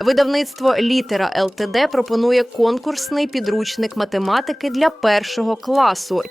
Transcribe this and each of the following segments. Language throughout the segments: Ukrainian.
Видавництво Літера ЛТД пропонує конкурсний підручник математики для першого класу.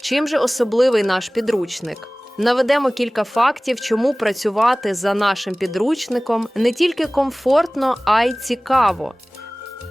Чим же особливий наш підручник? Наведемо кілька фактів, чому працювати за нашим підручником не тільки комфортно, а й цікаво.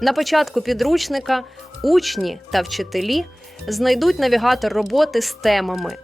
На початку підручника учні та вчителі знайдуть навігатор роботи з темами.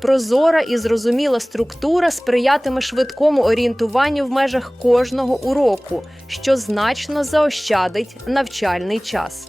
Прозора і зрозуміла структура сприятиме швидкому орієнтуванню в межах кожного уроку, що значно заощадить навчальний час.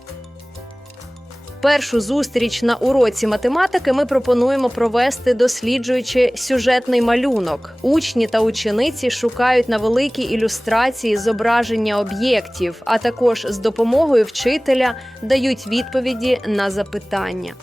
Першу зустріч на уроці математики ми пропонуємо провести, досліджуючи сюжетний малюнок. Учні та учениці шукають на великій ілюстрації зображення об'єктів, а також з допомогою вчителя дають відповіді на запитання.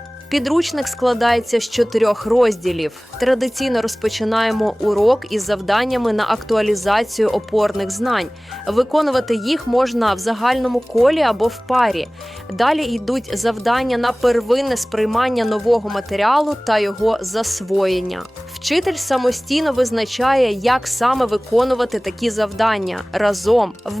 Підручник складається з чотирьох розділів. Традиційно розпочинаємо урок із завданнями на актуалізацію опорних знань. Виконувати їх можна в загальному колі або в парі. Далі йдуть завдання на первинне сприймання нового матеріалу та його засвоєння. Вчитель самостійно визначає, як саме виконувати такі завдання разом в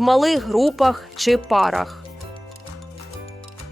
малих групах чи парах.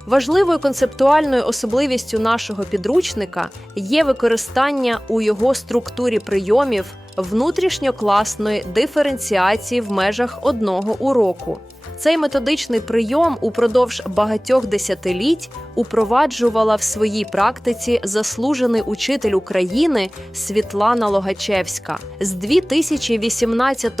Важливою концептуальною особливістю нашого підручника є використання у його структурі прийомів внутрішньокласної диференціації в межах одного уроку. Цей методичний прийом упродовж багатьох десятиліть упроваджувала в своїй практиці заслужений учитель України Світлана Логачевська. З 2018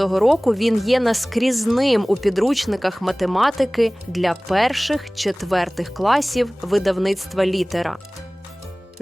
року він є наскрізним у підручниках математики для перших четвертих класів видавництва літера.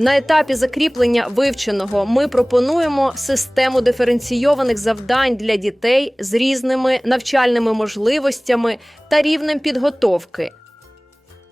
На етапі закріплення вивченого ми пропонуємо систему диференційованих завдань для дітей з різними навчальними можливостями та рівнем підготовки.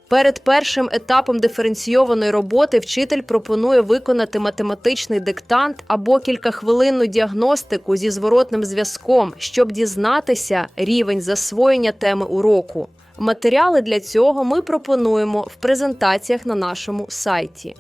Перед першим етапом диференційованої роботи вчитель пропонує виконати математичний диктант або кількахвилинну діагностику зі зворотним зв'язком, щоб дізнатися рівень засвоєння теми уроку. Матеріали для цього ми пропонуємо в презентаціях на нашому сайті.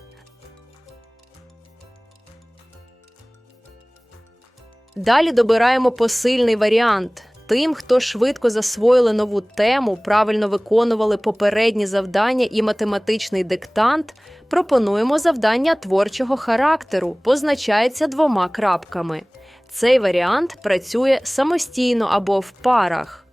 Далі добираємо посильний варіант. Тим, хто швидко засвоїли нову тему, правильно виконували попередні завдання і математичний диктант, пропонуємо завдання творчого характеру, позначається двома крапками. Цей варіант працює самостійно або в парах.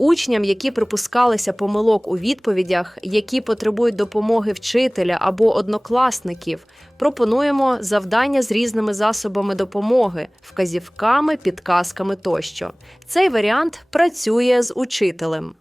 Учням, які припускалися помилок у відповідях, які потребують допомоги вчителя або однокласників, пропонуємо завдання з різними засобами допомоги, вказівками, підказками тощо. Цей варіант працює з учителем.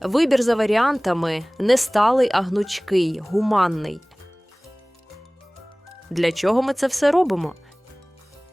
Вибір за варіантами не сталий, а гнучкий, гуманний. Для чого ми це все робимо?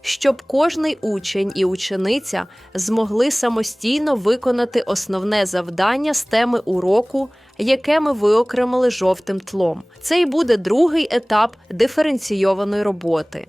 Щоб кожний учень і учениця змогли самостійно виконати основне завдання з теми уроку, яке ми виокремили жовтим тлом. Це й буде другий етап диференційованої роботи.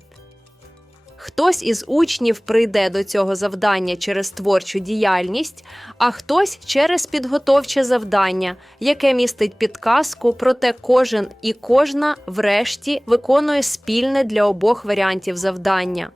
Хтось із учнів прийде до цього завдання через творчу діяльність, а хтось через підготовче завдання, яке містить підказку, проте кожен і кожна, врешті, виконує спільне для обох варіантів завдання.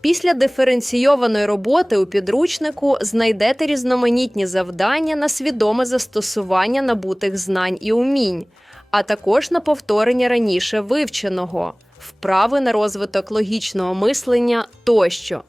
Після диференційованої роботи у підручнику знайдете різноманітні завдання на свідоме застосування набутих знань і умінь, а також на повторення раніше вивченого, вправи на розвиток логічного мислення тощо.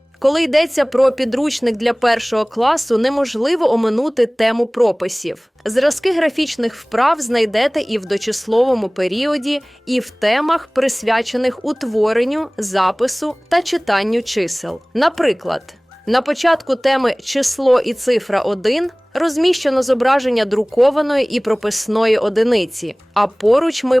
Коли йдеться про підручник для першого класу, неможливо оминути тему прописів. Зразки графічних вправ знайдете і в дочисловому періоді, і в темах, присвячених утворенню, запису та читанню чисел. Наприклад, на початку теми число і цифра 1 розміщено зображення друкованої і прописної одиниці, а поруч ми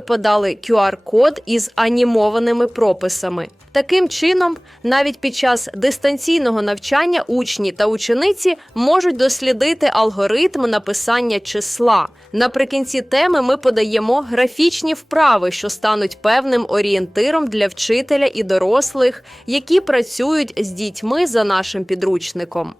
подали QR-код із анімованими прописами. Таким чином, навіть під час дистанційного навчання учні та учениці можуть дослідити алгоритм написання числа. Наприкінці теми ми подаємо графічні вправи, що стануть певним орієнтиром для вчителя і дорослих, які працюють з дітьми за нашим підручником.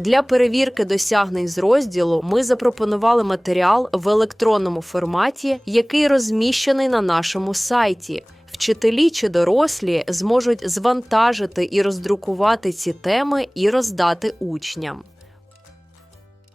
Для перевірки досягнень з розділу ми запропонували матеріал в електронному форматі, який розміщений на нашому сайті. вчителі чи дорослі зможуть звантажити і роздрукувати ці теми і роздати учням.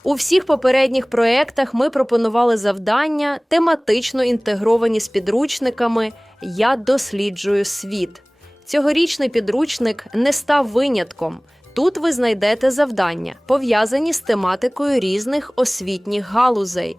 У всіх попередніх проєктах ми пропонували завдання, тематично інтегровані з підручниками Я досліджую світ. Цьогорічний підручник не став винятком. Тут ви знайдете завдання, пов'язані з тематикою різних освітніх галузей.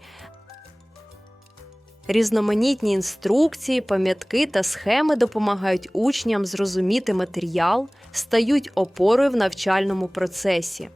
Різноманітні інструкції, пам'ятки та схеми допомагають учням зрозуміти матеріал, стають опорою в навчальному процесі.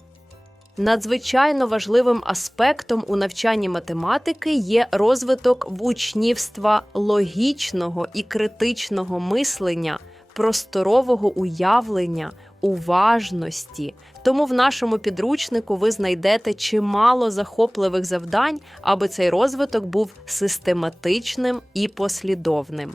Надзвичайно важливим аспектом у навчанні математики є розвиток в учнівства логічного і критичного мислення, просторового уявлення, уважності. Тому в нашому підручнику ви знайдете чимало захопливих завдань, аби цей розвиток був систематичним і послідовним.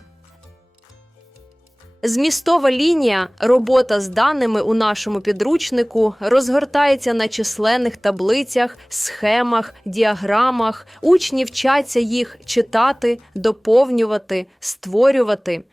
Змістова лінія, робота з даними у нашому підручнику розгортається на численних таблицях, схемах, діаграмах. Учні вчаться їх читати, доповнювати, створювати.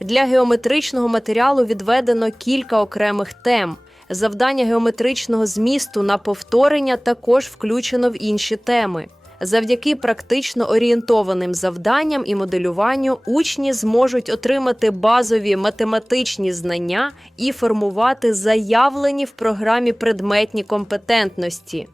Для геометричного матеріалу відведено кілька окремих тем. Завдання геометричного змісту на повторення також включено в інші теми. Завдяки практично орієнтованим завданням і моделюванню учні зможуть отримати базові математичні знання і формувати заявлені в програмі предметні компетентності.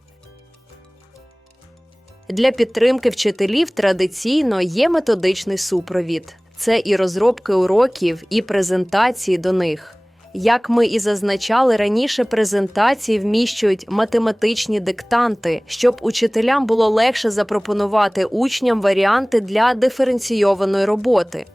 Для підтримки вчителів традиційно є методичний супровід. Це і розробки уроків, і презентації до них. Як ми і зазначали раніше, презентації вміщують математичні диктанти, щоб учителям було легше запропонувати учням варіанти для диференційованої роботи.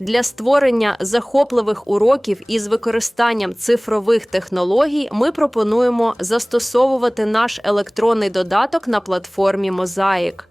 Для створення захопливих уроків із використанням цифрових технологій ми пропонуємо застосовувати наш електронний додаток на платформі Мозаїк.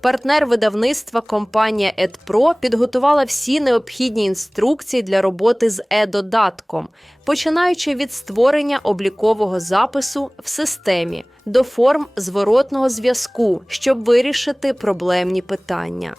Партнер видавництва компанія EdPro підготувала всі необхідні інструкції для роботи з е-додатком, починаючи від створення облікового запису в системі до форм зворотного зв'язку, щоб вирішити проблемні питання.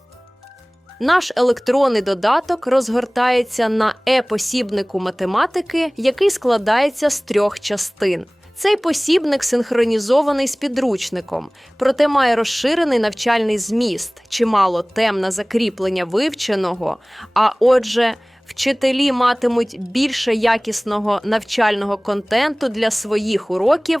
Наш електронний додаток розгортається на е-посібнику математики, який складається з трьох частин. Цей посібник синхронізований з підручником, проте має розширений навчальний зміст, чимало тем на закріплення вивченого. А отже, вчителі матимуть більше якісного навчального контенту для своїх уроків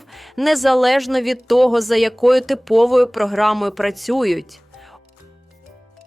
незалежно від того, за якою типовою програмою працюють.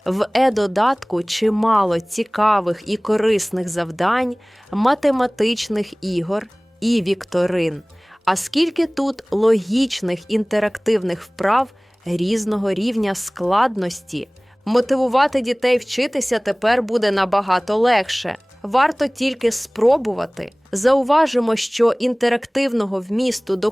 В е-додатку чимало цікавих і корисних завдань, математичних ігор і вікторин. А скільки тут логічних інтерактивних вправ різного рівня складності. Мотивувати дітей вчитися тепер буде набагато легше. Варто тільки спробувати. Зауважимо, що інтерактивного вмісту до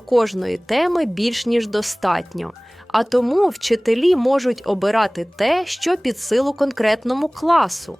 кожної теми більш ніж достатньо, а тому вчителі можуть обирати те, що під силу конкретному класу.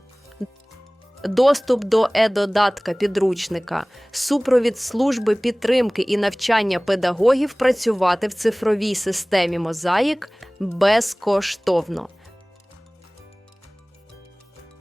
Доступ до е-додатка підручника, супровід служби підтримки і навчання педагогів працювати в цифровій системі Мозаїк безкоштовно.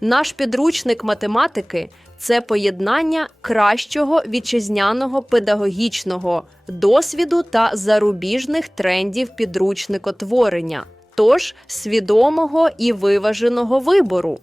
Наш підручник математики це поєднання кращого вітчизняного педагогічного досвіду та зарубіжних трендів підручникотворення, тож свідомого і виваженого вибору.